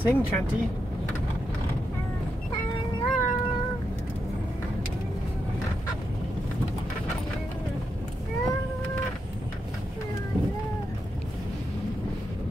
Sing, Trenty.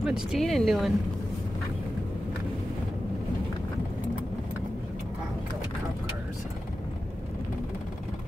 What's Jaden doing?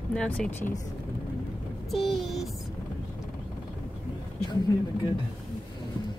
Now say cheese. Cheese. Try to get a good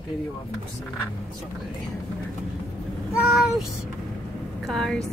video of him singing someday. Cars.